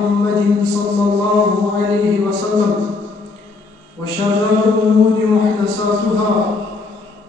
محمد صلى الله عليه وسلم وشر الأمور محدثاتها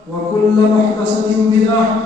وكل محدثة بدعة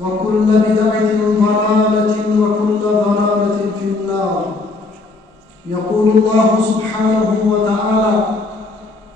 وكل بدعة ضلالة وكل ضلالة في النار يقول الله سبحانه وتعالى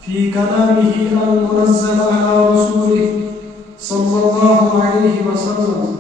في كلامه المنزل على رسوله صلى الله عليه وسلم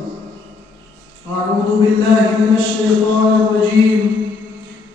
أعوذ بالله من الشيطان الرجيم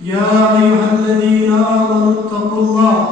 يا أيها الذين آمنوا اتقوا الله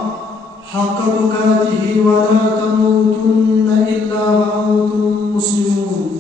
حق تقاته ولا تموتن إلا وأنتم مسلمون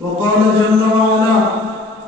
وقال جل وعلا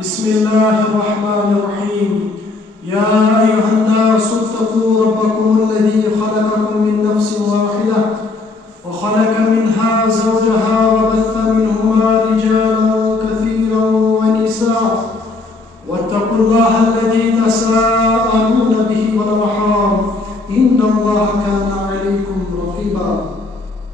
بسم الله الرحمن الرحيم يا أيها الناس اتقوا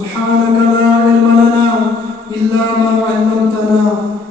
سبحانك لا علم لنا إلا ما علمتنا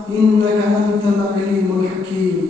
إنك أنت العليم الحكيم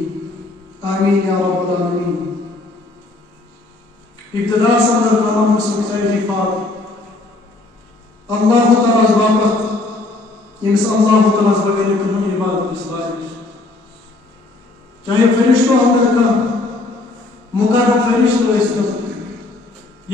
آمين يا رب العالمين ابتداء صدر تمام سمسائي فاضل الله تعالى زبابت يمس الله تعالى زبابت لكم عبادة إسرائيل چاہے فرشتوں اندر کا مقرب فرشتوں اس کا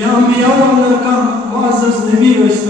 یا انبیاء اندر کا معزز نبی اس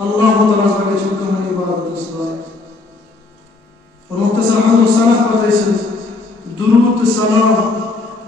الله تعالى عز وجل من عبادة الصلاة ومختصر حضر صلاة وتيسر درود السلام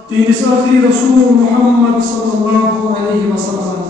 تيس أخي رسول محمد صلى الله عليه وسلم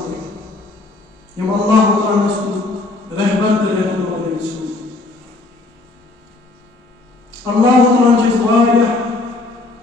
يم الله تعالى نسكت رهبرت رهبر عليه السلام الله تعالى جز واریاہ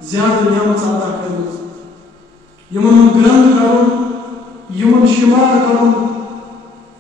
زیادٕ نعمت عطا کٔرمٕژ یِمن ہُنٛد گرٛنٛد کَرُن یِمن شُمار کَرُن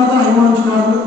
పదహైవంచుకారులు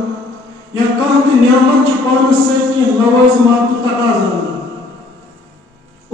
ఎక్కాంతి నియామత్ पान से कि लवाज मात तकाजन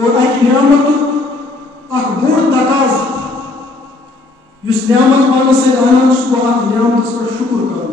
और एक नियामत अख बोड़ तकाज इस नियामत पान से आनंद सो अख नियामत पर शुक्र करो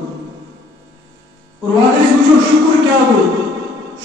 और वाकई सोचो शुक्र क्या हो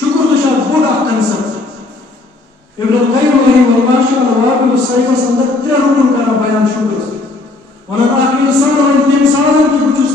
शुक्र तो शायद बोड़ अख कंसेप्ट इब्न कई रही वर्मा शाह वाबिल सही का संदर्भ त्रिरुण करा बयान शुक्र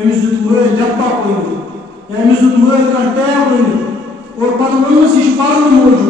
امس دے لپ ٹاپ یا امس دے کمپ ری او پہ وونس یہ موجود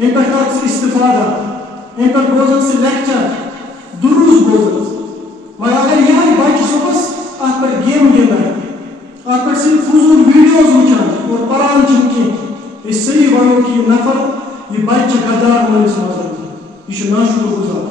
امن پڑ اتفادہ امن لیکچر بوزا سرست بوزی اگر یہ گیم گندا اتفاق فضول ویڈیوز وچان اران صحیح وفر یہ بچہ غذار ملک روز یہ شار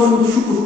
زبان کو شکر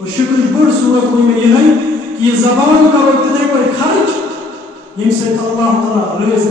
اور شکر بڑ صورت ہوئی میں یہ یہ ہے کہ زبان کا وقت دے پر خرچ سے اللہ تعالیٰ دے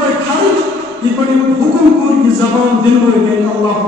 پر خرچ یہ حکم یہ زبان دل دن گئے اللہ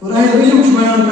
اور اہل علم کی بیان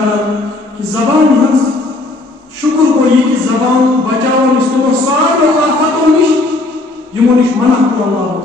کہ زبان ہنس شکر کو یہ کہ زبان اس بچا سارے آفتوں نش منع اللہ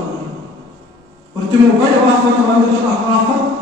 اور بڑے آفت اندر آفت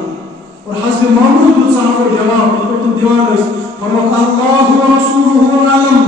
اور حسب معمول کو دیوان اللہ اللہ اللہ و رسوله عالم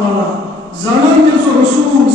تعالی کے رسول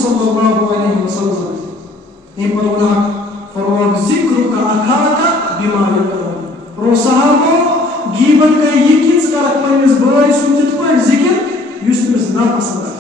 صلی علیہ وسلم پہ پر سن تھی ذکر کا کا کا بیمار کرو رو یہ کس پر اس پسند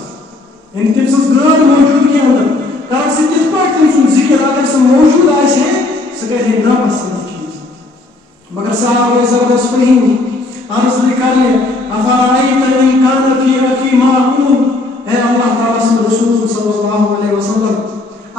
یعنی تم سن غیر پر کرکٹ سن ذکر اگر سر موجود سہ نا پسند مگر صاحب بڑے زبردست فہیم عرض نکالے افرائیت ان کان فی اخی معقوم اے اللہ تعالی سن رسول صلی اللہ علیہ وسلم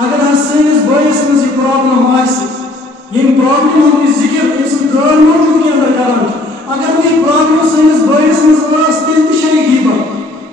اگر ہن سینس بویس مز پرابلم آسی یم پرابلم ہن ذکر اس گان موجود کی اندر کران اگر یہ پرابلم سینس بویس مز آس تیل تہ شی گیبا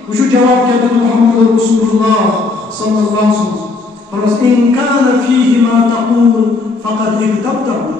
وشو جواب کیا محمد رسول اللہ صلی اللہ علیہ وسلم فرس ان کان فیہ ما تقول فقد اكتبته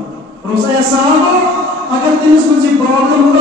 اگر تمس من پرابلم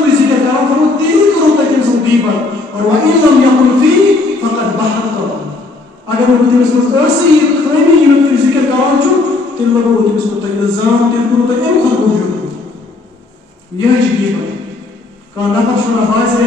مجھے ذکر کرو تمس تمس اور وہ ان لم فی فقد اگر من کرسے خومی تر ذکر کرو وہ خود تیل لگ زیادہ امریکہ یہاں نفر شہر باز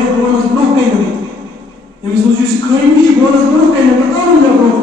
بہت برے کہیں خومی برتن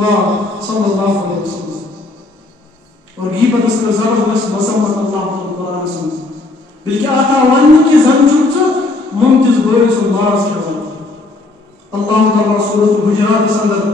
الله صلى الله عليه وسلم ورغيبة بسر زرف بس بسمت الله الله رسول بلك آتا وانك زنجرت ممتز بويس الله سبحانه الله تعالى رسولة الحجرات صدر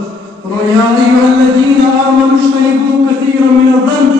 يا أيها الذين آمنوا اجتنبوا كثيرا من الظن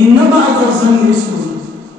إن بعد الظن اسمه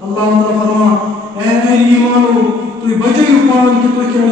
الله تعالى فرما أي أهل إيمانو تُوي بجيو پان کہ تُوي کیا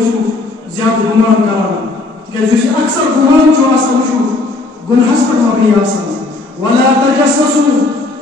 زیادہ كارا کران أكثر یُس اکثر گمان چھُ گناہس پہ مبنی آسان ولا تجسسو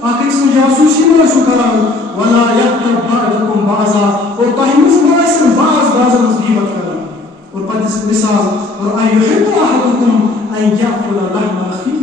پاکی سن جاسوسی میں رسو کرانو ولا یقتر بعدکم بازا اور تحیمس بائسن باز بازا مزدیبت کرانو اور پتیس مثال اور ایو حب احدکم ان یاکولا لحم اخی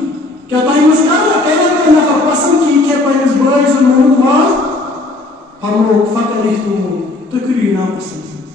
کیا تحیمس کارا کہنا کہ نفر پسند کی کہ پہنس برائز مرود باز فرمو فکر اختمو تکریو نام پسند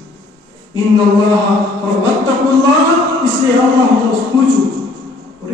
ان اللہ فرمتق اللہ اس لئے اللہ مطلس پوچھو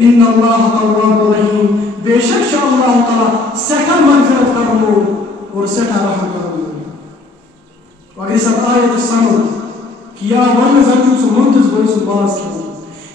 ان الله تواب رحيم बेशक शा अल्लाह ताला सखा मगफिरत करनो और सखा रहम करनो وقال سب آية الصمد كيا ون زنجو سمنتز بويس باز كي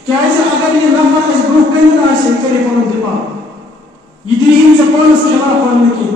كايزا اگر یہ نفر اس برو کن آسے کرے پنو دماغ یہ دین سے پانس خلاف ون کی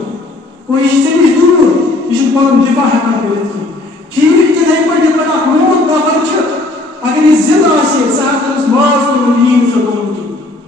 کوئی اس سے بھی دور یہ شن پنو دفاع حقا کرت کی ٹھیک تھی پڑھ پڑھ موت نفر چھ اگر یہ زندہ آسے سہر تنس ماز کرو دین سے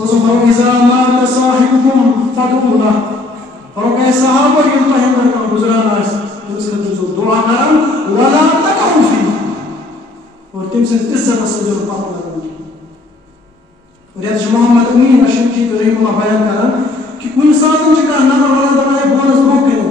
سوسمرو إذا مات صاحبكم فاتقوا الله فروك الصحابة يطلع يمنع بزران تمسل تزور دعاء نرم ولا تقعوا فيه وتمسل تسر الصدر الطاقة ورياض محمد أمين أشهد كي تريم الله بيان كلام كي كل ساعة تنجك أنام ولا دمائي بغانس بروك كنو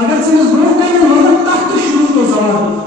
أگر سنس بروك كنو هذا تحت شروط وزوال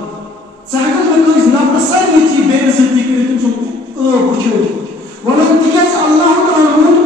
ساعة كنت بنقل إذن أبقى سالي تي بيرزل تي كنتم سوك أه بوشي وجه اللہ تعالیٰ ماضر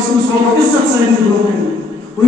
چیز عزت واقعی عزت سنگین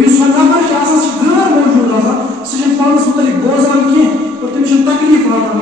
سو نفر سر موجود آپ سن پانچ بوزان تکلیف واتا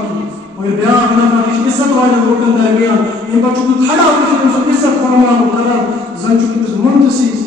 مگر بایا نفر یہ عزت وائر لوکن درمیان کھڑا سزت فرمانا کرنا زنس ممت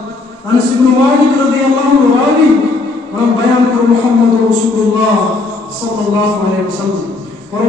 انس بن مالک رضی اللہ عنہ اور بیان کر محمد رسول اللہ اللہ صلی علیہ وسلم اور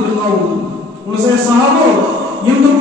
بالقوم ان ان سے صحابہ یم تو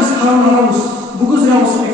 اس کی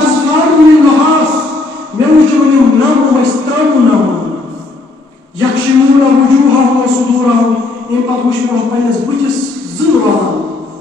اسفار من من نحاس بہت زن ترام نمشہ وجوہات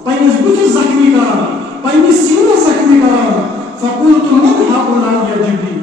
پخمی کرنا وينسيوسك بما فقلت من هؤلاء يا جبريل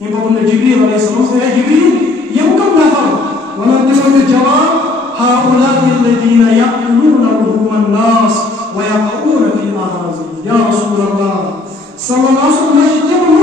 يبقى قلنا جبريل عليه الصلاه والسلام يا جبريل يمكن نفر ونقول الجواب هؤلاء الذين يأكلون لحوم الناس ويقعون في الأراضي يا رسول الله sama nasu masjidmu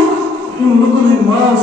yumlukun al-mas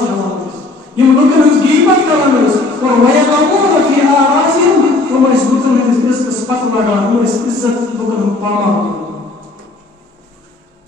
yumlukun al-gibat kalamus wa yaqamuna fi arasin wa yasbutun al-isbat wa yaqamuna al-isbat bukun al-qamar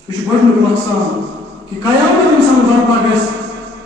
یہ گان کہ قیامسان برپات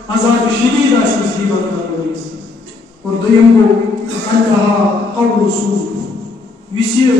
گذاب شدید یہ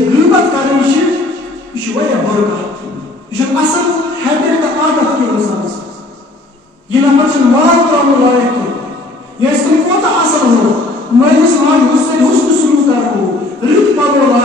غیبت کرنی چاہیے برقع یہ اصل حیدرت عادت کی نفر سے ماض ترقی یہ محل حسن سارے رت پال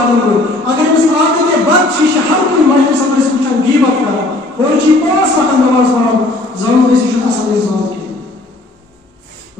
اگر عادت ہر بتش ہرکہ مہلوس کر خۆیکی باس بەخەن بەواز بەڕاو زەڵ دەستیشون ئەسڵ لێ زڵ کرد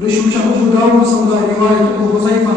ريش مش أبو داود صلى رواية أبو حذيفة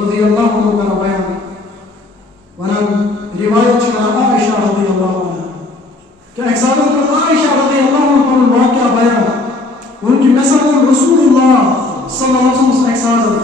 رضي الله عنه كان بيان وانا رواية كان عائشة رضي الله عنها كأكثر من عائشة رضي الله عنها كان الواقع بيان وانت مثلا رسول الله صلى الله عليه وسلم أكثر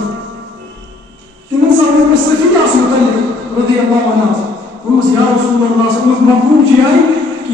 في منصر من السفية صلى الله عليه رضي الله عنها قلت يا رسول الله صلى الله عليه وسلم مبروك جاي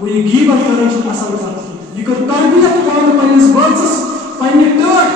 وہ یہ غیبت اصل یہ کر تربیت ٹاٹ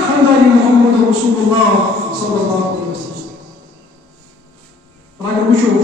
پہداری محمد رسول اللہ اللہ صلی علیہ وسلم اگر وچو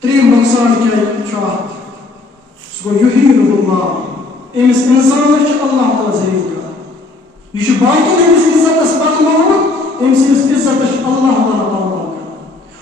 تریم نقصان کیا سو یحیر اللہ امس انسان اللہ تعالی تعالیٰ کر یہ باقی امس عزت پتہ لوگ سزت اللہ تعالی تعالیٰ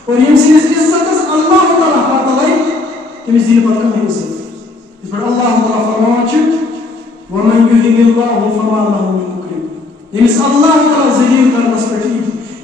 اور امس عزت اللہ تعالی پتہ لگے temizliğini patlamayınız. Izbar Allah'ın farmaçı ve men yuhidillahu femallahu min mukrim. Yemiz Allah'ın tala zelil karmas peki.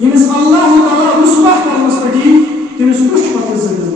Yemiz Allah'ın tala musbah karmas peki. Temiz kuş patlasıdır.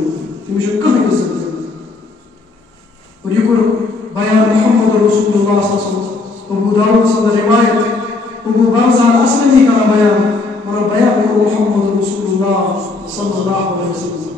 Temiz kılı kızıdır. Ve yukur bayan Muhammed Resulullah sallallahu aleyhi ve sellem. Ebu Davud sana rivayet. Ebu Barza'nın aslen nikana bayan. Ona bayan Muhammed Resulullah sallallahu aleyhi ve sellem.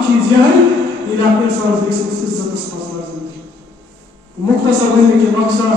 artificielle et la puissance d'exercice de l'espace lazim. مختصر منك يا مقصر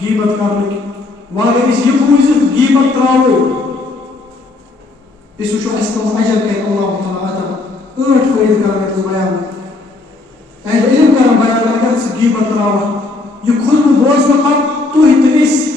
جيبة كارلك وانا إيش يبوز جيبة تراوي إيش شو أستوى أجل كي الله تعالى أرد فريد كارلك بيان عند إلم كان بيان لكرس جيبة تراوي يكون بوز مقام توي تنس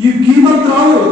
يجيبة تراوي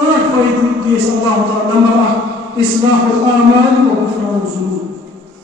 أرد فريد كيس الله تعالى نمرة إصلاح الآمال وغفران الذنوب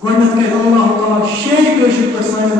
قلنا كيف الله طلب شيء باش يبقى صاير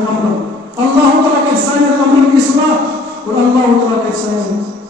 الله طلب كيف صاير الامر الاصلاح الله طلب كيف صاير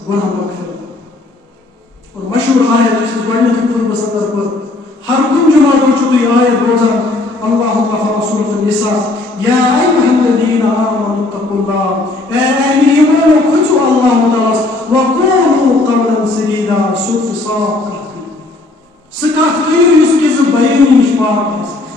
قلنا مكفر والمشهور آية تشتغل قلنا تكون بصدر الله غفر سورة النساء يا أيها الله أهل الإيمان كنتوا الله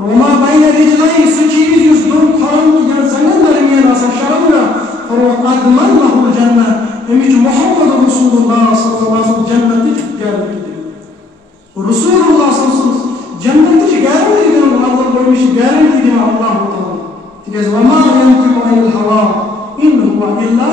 Roma bayna rijlai suchimiz yuzdum harom qilgan sanadlarim yana sharabna farwa qadman lahul jannat nima uchun muhammad rasululloh sallallohu alayhi vasallam jannatga chiqqanligi rasululloh sallallohu alayhi vasallam jannatga chiqqanligini alloh qo'ymish garantigini alloh taolo degan vama yantiqu anil hawa in huwa illa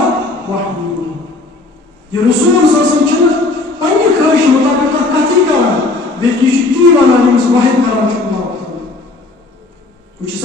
wahyu rasul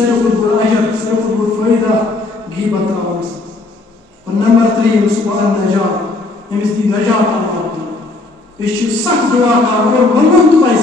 سيخرج الأجر سيخرج الفائدة جيبة رمز والنمبر 3 يسوى النجار يمسدي نجار الله إيش صح دواقع رب والمنت قيس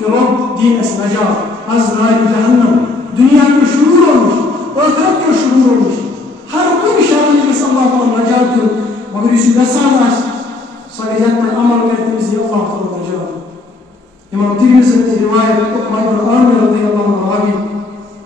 كرب دين النجار أزرع جهنم دنيا شرور مش وآخرة شرور مش هر كل شر بس الله تعالى نجار مگر يسوى نساناش صغيرات الأمر ويتمزي الله تعالى نجار إمام تيرمس رواية أقمع بن عامر رضي الله عنه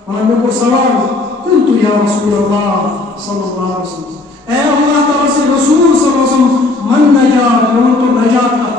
قال له صلاة قلت يا رسول الله صلى الله عليه وسلم اے الله تعالیٰ رسول صلى الله عليه وسلم من نجاة ومن نجاة نجات کا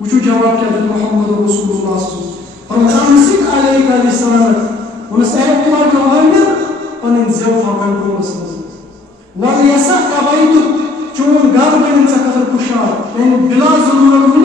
وشو جواب كذا محمد رسول الله صلى الله عليه وسلم فرمى امسك عليك لسانك ونسألك الله صلى الله عليه وسلم وليسعك بيتك شو القرب من سكت الكشار لان بلا ظلم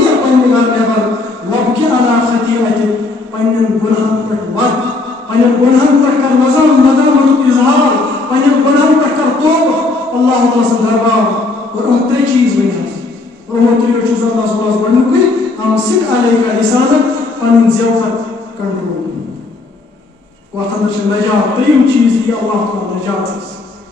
için reca etteyim ki bizi Allah'tan reca etsin.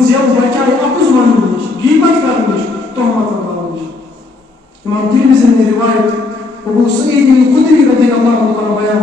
Museu vai kârına uzmanılmış, gıymet vermiş, tohmat vermiş. İmam Tirmizi'nin rivayet, Ebu Sa'id'in Kudri radıyallahu anh'a bayan,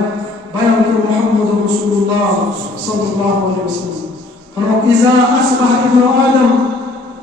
bayan ki Muhammed Resulullah sallallahu aleyhi ve sellem. Hanım, İza asbahat ibn Adem,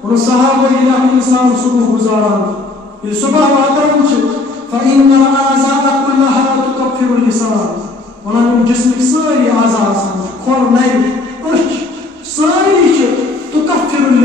bunu sahabe ilahi insan subuh guzaran. Bir sabah vardan için, فَاِنَّ الْاَزَانَ كُلَّهَا تُكَفِّرُ الْاِسَانَ Ona bu cismik sığır ya azasın, kol neydi? Irk, sığır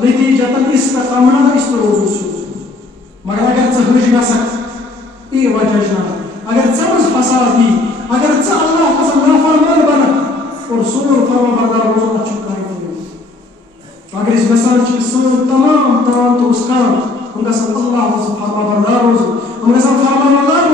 Letícia, está a mãe da história do Mas a garça hoje já sabe. E vai já A garça nos passa a vir. A garça lá faz uma forma de bana. Por sua forma para dar a mão na chuca. A garça sabe que sou tamam, tamam, toscano. Um dessa Allah faz uma forma para dar a mão. Um dessa para dar a mão.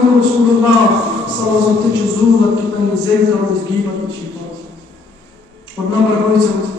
Muhammad, o Rasul Allah. Salas ontem de Zula, que tem zeta, mas guiva, que te faz. Por não margar isso,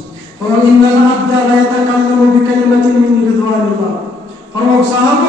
لا يتكلم بكلمة من رضوان الله انسان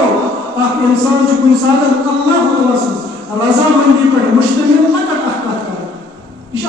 جو اللہ تعالیٰ تعالیٰ رضا مندی پر اللہ اللہ اس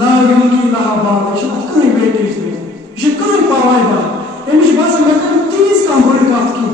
لا یلکی بیٹی میں میں پاوائی تیز کام کات کی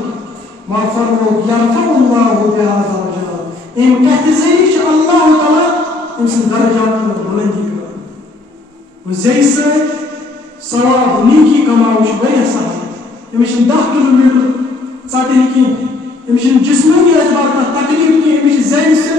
ما کہتے سن درجات بلندی رضامندی સવાબ નીકી કમાવશ વય સાહેબ એમિશન દાખલ મિલ સાટે નીકી એમિશન જિસ્મની અજબાત તકલીફ કે એમિશન ઝેન સે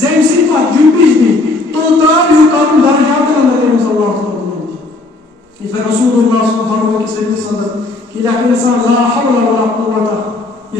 ઝેન સે કા જુબિશ દી તો તાબ યુ કામ દરજાત અંદર તેમ સલ્લલ્લાહુ અલૈહી વસલ્લમ ઇફ રસૂલુલ્લાહ સલ્લલ્લાહુ અલૈહી વસલ્લમ કે સલ્લલ્લાહુ ki lakin insan la havla ve la kuvvete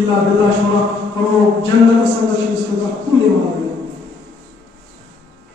illa billah şuna onu cennete sandırsın sıkıntı kulli var.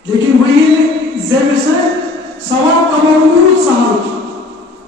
Lakin bu yıl zemese sevap kamarını sahip.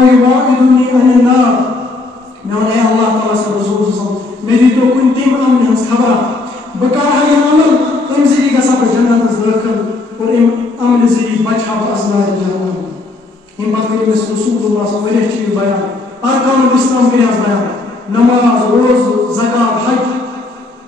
ويباعدني عن النار نون يا الله تواس الرسول الله عليه وسلم مديتو كنت امن هنس خبرا بكار هاي الامر ام زي قصب الجنة ازدركن ورم امن زي بجحب اصلاح الجنة ام بدخل يمس رسول الله صلى الله عليه وسلم بيان اركان الاسلام بيان بيان نماز روز زكاة حج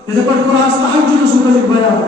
اذا قد قرأ استحجد رسول الله بيان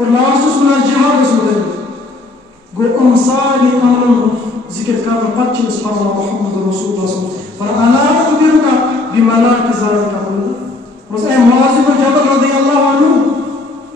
والنواس رسول الجهاد رسول الله قو ام صالي امن ذكر كان القتل سبحان الله محمد رسول الله صلى الله عليه وسلم فأنا أخبرك لا تزال تقول بس اي بن جبل رضي الله عنه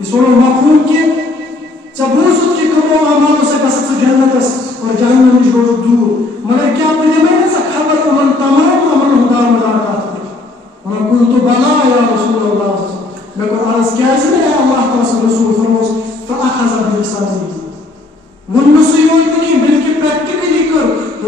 يسول المفهوم كي تبوسط كي كما أمانه سكست جنة और जान में जोड़ दूर मगर تمام ومن هدى सब खबर अमन तमाम अमन हुदा मुलाकात मगर कुल तो बला या रसूल अल्लाह मगर आज رسول الله صلى الله عليه وسلم فأخذ بلسانه والنصيون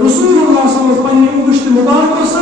رسول اللہ اللہ صلی علیہ وسلم روس مبارک سے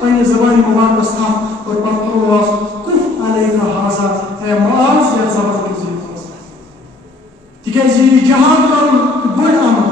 پنی زبان مبارک سے اور پتر اللہ کف علیہ اے یا زبان کی زیادہ ترقی تک جہاز کرنا بڑ عمل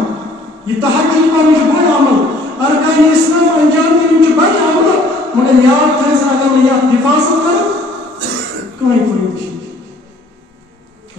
یہ تحقیق کر بڑ عمل ارکان اسلام انجام بڑ عمل مگر یاد پہ اگر میں یاد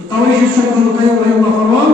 توجہ شکر رحمہ فرمان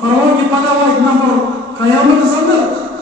فرمان کی کریں سوچی نفر قیامت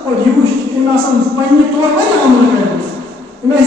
اور یہ طور پہ عمل کرم آئی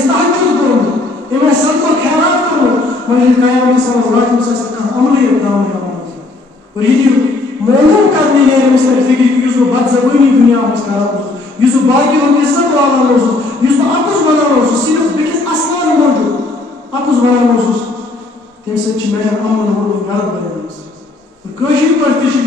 سب خیراب کور عمل آپ یہ معلوم کرنے بد زبانی دنیا میں باقی سب روز آپ بنانا آسمان موجود روز آپس بنانا تمہیں عمل غرب برائی پانچ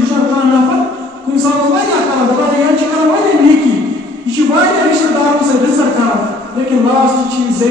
یہاروں سر رسر کران لیکن لاسٹ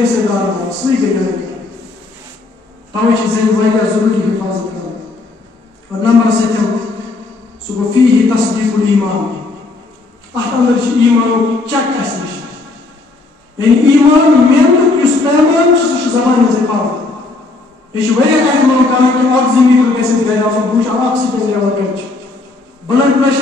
واریاہ ضروری حفاظت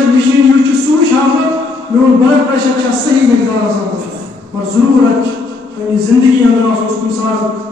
مشین نون پریشان شخصی مقدار از آن پر ضرور اچ یعنی زندگی اندر آس اس مثال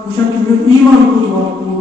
وشن کہ میون ایمان کو تو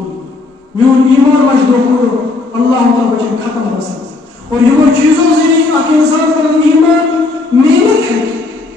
میون ایمان واش دو کو اللہ تعالی بچن ختم ہو سکتا اور یہ وہ چیزوں سے نہیں کہ انسان کا ایمان نعمت ہے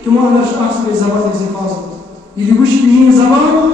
کہ وہ اندر شخص کی زبان سے حفاظت یہ وش کی زبان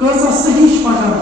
کیسا صحیح پڑھا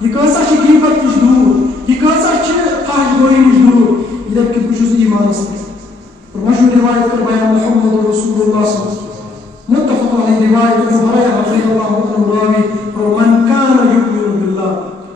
یہ کیسا شکیفت کی دور یہ کیسا چھ فاحش گوئی دور یہ کہ بچوز ایمان اس رواية كربلاء محمد رسول الله صلى الله عليه وسلم متفق عليه رواية أبو هريرة رضي الله عنه راوي ومن كان يؤمن بالله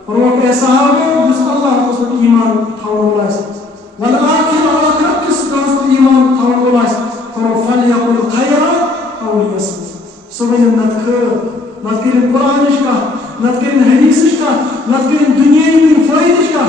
وروى صحابة بس الله قصد إيمان حول الله والآخر آخرة قصد إيمان حول الله فليقل خيرا أو ليصمت سبحان نذكر نذكر القرآن إشكا نذكر الحديث إشكا نذكر الدنيا من فائدة إشكا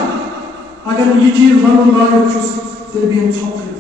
أجل يجي الله لا يبشر تلبيه صحبه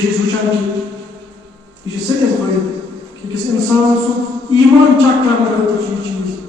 više zvučanki. Više sve ne zbrojite. Çünkü se insanlar su iman çaklarına kadar içimiz.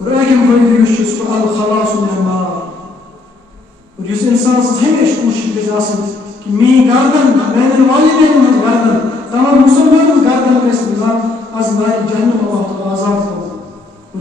Râkem gayri yuşçusu al halâsu mehmâ. Diyor ki insan siz hem eş kuşu cezasınız. Ki mi gardan, benim validenim gardan. Tamam Müslümanız gardan kesin. Lan az nâri cennet Allah'ta azat oldu.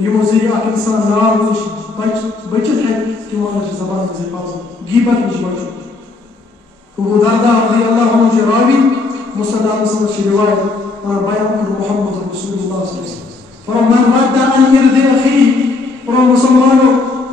Yemo zeri ak insan zâr olmuş. Bacı, bacı hep ki ona zamanı zeybazı. Gıybet mi zıbacı. Abu Darda radıyallahu anh cevabı Musa Dağlısı'nda şirivayet Rabbaya okur Muhammed Resulullah sallallahu aleyhi ve sellem. فَمَنْ رَدَّ عَنْ يَرْدِ اَخِيهِ From Müslümanı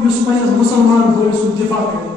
Yusuf'ayız Müslüman bölüsün defak edin.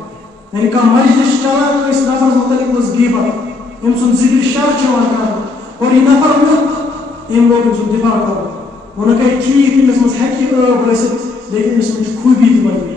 Yani kamayı işçiler İslam'ın muhtelifliz gıybet. Emsun zikri şer çevarlar. Or ina farmut emrol emsun defak edin. Ona kayı çiğ edin, mesmuz hakki öğresit. Lekin mesmuz kuybi edin.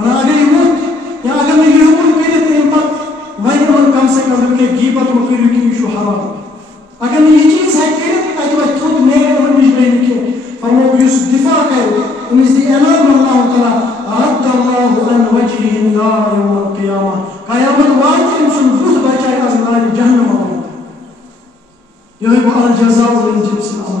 عمل عمل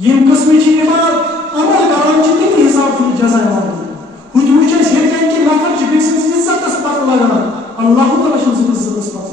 یم قسم کران حساب وچ اس اس یہ کہ نفر عزت پر لگا اللہ تعالی عزت اس پر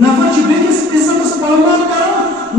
لگا نفر سن عزت اس پر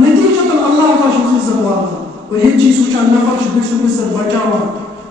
نتیجہ تو اللہ تعالی عزت عزت لگا اور یہ چیز سوچا نفر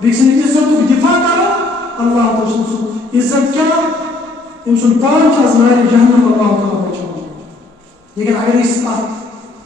بچا سزت دفاع کرنا اللہ تعالی سن عزت کیا پانچ جہنم اللہ تعالی لیکن اگر اس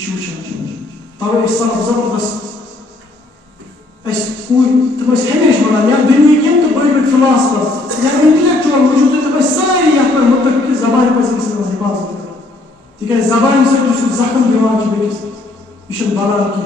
İki buçuk. Tabi esnafıza buradasınız. Es, uy, tıpa sevmeyiş bana, ya bilmeyken de böyle bir fılasla. Ya intelektüel vücudu tıpa sayı yapar, mutlaka ki zabar basmasınız bazı. Dikkat, zabar mısın düşün, zakım divan gibi kesin. İşin bala ki.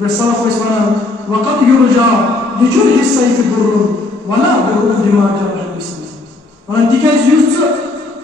Resulullah Aleyhisselam vakat yurca lücur hissayfi burun ve la burun dimaca vermişsiniz. Yani dikkat yüzsü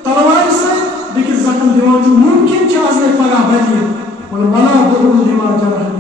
talavar ise dikkat zakım divancı mümkün ki azle para belli. مگر بناس لیکن بنا گئے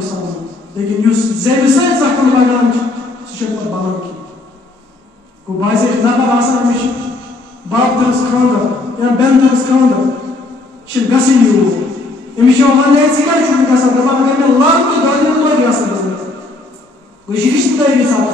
زبردانس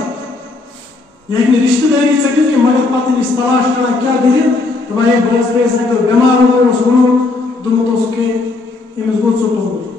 خاندھی رشتہ داری نشتہ داری مگر پہنچ تلاش کرنا بیمار ویم دیکھتے اِس وقت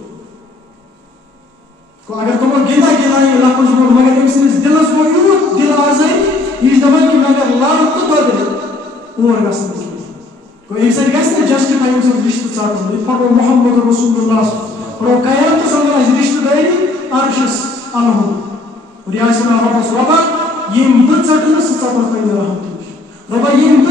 اگر گندہ گندا یہ لفظ بول مگر تم سنس دلس یوت دل آزے یہ کہ مگر تو اور جسٹفائی رشتہ محمد رسول اللہ قیام تو رشتہ داری اور رشتہ داری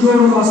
جو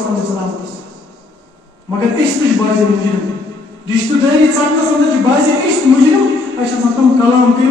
بازی رشتہ داری ژٹنس اندر چھ باسان أسۍ تہِ مُجرِم اَسہِ آسان تِم کلام کٔرمٕتۍ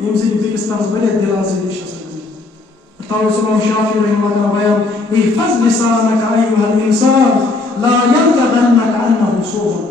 ییٚمہِ سۭتۍ بیٚکِس نفرَس واریاہ دِل آسٲنی چھِ آسان توے سُہ امام شافعی رحمہ اللہ بیان بی فضل لسانك ايها الانسان لا ينتغنك عنه صوفا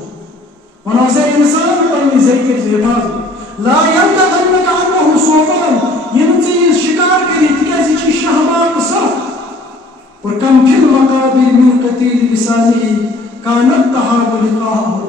ونو زي انسان بطني زي كت لباس لا ينتغنك عنه صوفا يمتي شكار كري تكازي شي شهبان صف وكم في المقابل من قتيل لسانه كانت تهاب لقاءه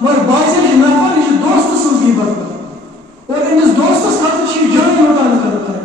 Moj bazı jinafa nici dostasız gibi bakma. Oriniz dostas katı çiğcan yoldan kanıtlar.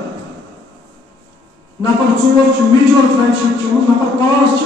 Napar çuvar çı, major friendship çı, napar paas çı,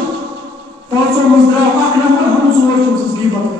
paas o mızdıra, ak napar hamı çuvar çı mısız gibi bakma.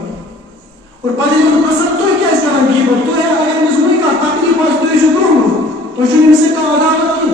Or pade yolu kasat toy kez kalan gibi bak. Toy eğer miz bunu ka taklif az toy şu durum mu? Toy şu nimse ka adalet ki.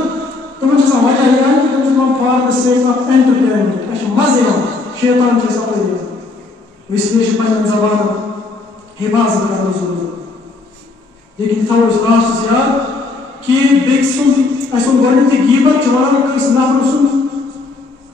Tamam çı samaj ayıran ki tamam çı for the sake of entertainment. Aşı mazı ya. Şeytan çı samaj ya. Вислушивание завалов. rebasa cada dos outros. Dignitaurus rastos ya ki beksum asun gornite giba çuvala kıs nafrusun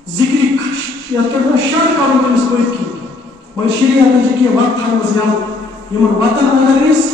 zikri kış yatkırda şer kalın temiz koyut ki. Mal şiriyatın ki vat harmaz ya yemin vatan anarız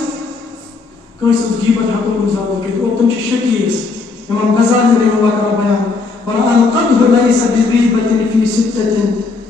kıysız giba hakkımız zaman ki otum ki şekiyes yemin gazan ile yola kadar bayan بل ألقته ليس بغيبة في ستة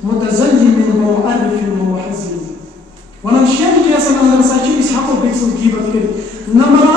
متزلم ومؤرف ومحزن ونمشي جالسا على مساجين يسحقوا بيكس وجيبة كده نمرة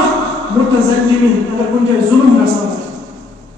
متزلمين أنا كنت ظلم نصاب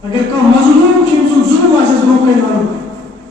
أجر كان مظلوم كي يمسون ظلم واسع ظلم كي نعلم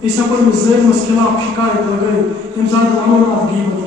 يسحقوا المزيد مسكنا بشكاية لغير إمزاد الأمر أفجيبة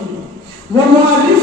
ومعرف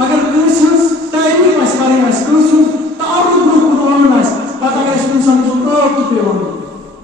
أجر كنسنس تايمي مسكاري مسكنسون تعرض من قرآن مسكاري پتہ اگر اس کو انسان کو تو پیوان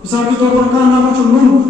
مثال کے طور پر کہاں نام چلوں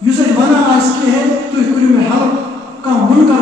اس سوسائٹی یعنی وا آئی تھی کرو میرے ہلپ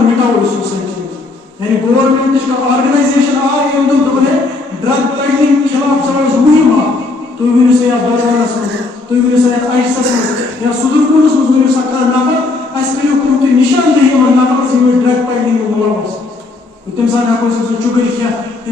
مٹاؤنٹیشنگ سا سورس منظر سا نشاندہ تم سن سن تم سات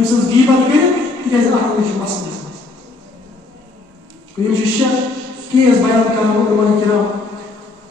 سنی بت کی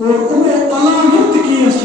اور اس حلام پہرس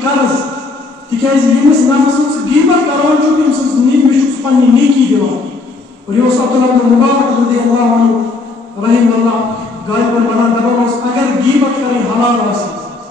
تازہ سن سیم سنی نیكی دن اور عبداللہ بن مبارک رضی اللہ عنہ رحم اللہ غالبہ اگر حلال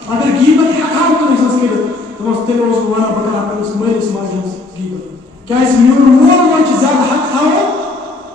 اگر حلام آگے بہت پہنس مالس ماجد کیازِ میون مول موج چھُ زیادٕ حق تھاوان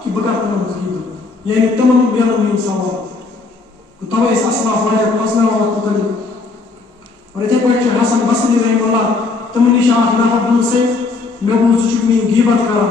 کہِ بہٕ تِمن تِمن ہٕنٛز یعنی میلن میون تَوے ٲسۍ واریاہ کہ بہ مُتعلِق اور پٲٹھۍ چھُ حسن رحم رحم اللہ اللہ تِمن نِش اکھ اکھ نفر دوٚپُس مےٚ بوٗز ژٕ چھُکھ غیٖبت کران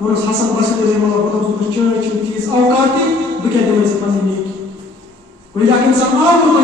ووٚنُس حسن بہٕ بہٕ چٲنۍ چھِنہٕ تیٖژ نیکی گوٚو آو لاگہِ کامٮ۪ن سۭتۍ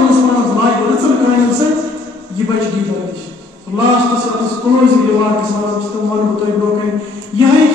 یہِ تمہن غیٖبت نِش لاسٹس بہٕ بہٕ چھُس وَنہٕ کہِ کہِ گۄڈٕ یہِ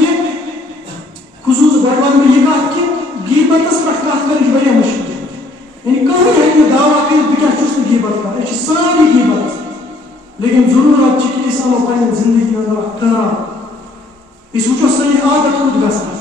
کَتھ کَتھ پٮ۪ٹھ کَرٕنۍ چھِ چھِ چھِ واریاہ مُشکِل یعنی کٕہٕنۍ ہیٚکہِ نہٕ نہٕ دعوا کٔرِتھ کیٛاہ أسۍ أسۍ أسۍ سٲری لیکِن ضروٗرت اَنو زندگی منٛز اکھ وٕچھو سٲنۍ عادت کوٚت گژھان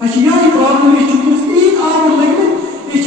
اَسہِ یِہے دعوی أسۍ چھِ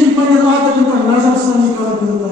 لیکن ضرورت کی کہاں أسۍ چھِنہٕ لگتی عاقت پٮ۪ٹھ نظر سٲنی کران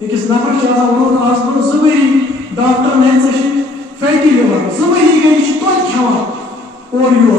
أکِس نفرَس چھِ آسان آز زٕ ؤری ڈاکٹر نے فیٹی لِور تیار گئی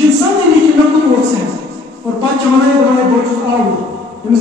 یہ سنت صحت اور پہلے بائی بچوں آؤ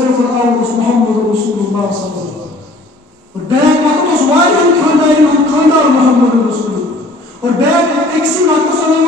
گار محمد رسول اللہ اللہ صلی اور وقت وایہ خاندان محمد رسول اور محمد رسول اللہ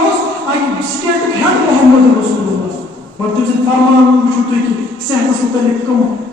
مگر فرمان فارمان تھی صحت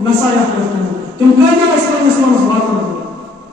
مسایا تمام بات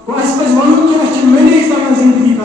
و پز ونن مینیج تک زندگی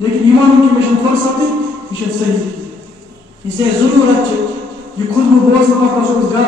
لیکن ایمان کریکن یہ فرصت یہ صحیح ضرورت ہے یہ گر پہ کھول رفتہ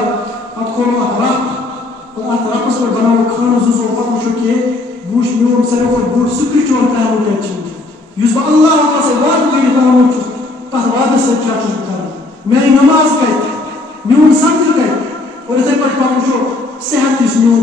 خانہ زور پہ وقت بہت مون سو بڑ سکریچور اللہ واد سب وادت آمدہ سب میری نماز میوم اور اسے پر کت مختلف صحت اس میوم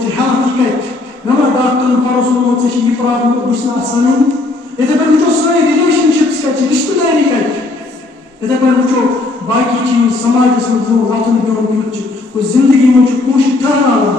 مل Nama dahtun parosunu tişi ifradını obusna asanin. Ete ben uço sıraya gelişim çıpska çelişti deri kayık. Ete ben uço baki için samaj sınıfı vatını görüm gülücü. O zindagi mucu kuşu tarla ala.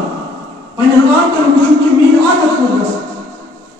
Aynen artan kuşu ki min adat kodas.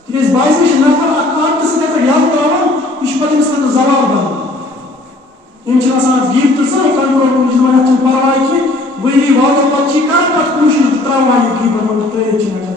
Tires bayzmış nafar aklı arkası tefer yavru avam iş patımsına da zarar var. Emçin asana deyip tırsa kalbura konuşmaya ki Вы его оплачи, как подключили в трамвае, кибо, ну, что я чинаю.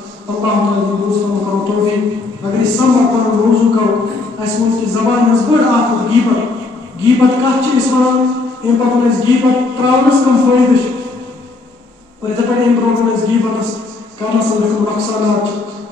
روزو کرو زبانات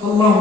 اللہ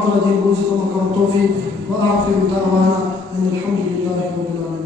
تعالیٰ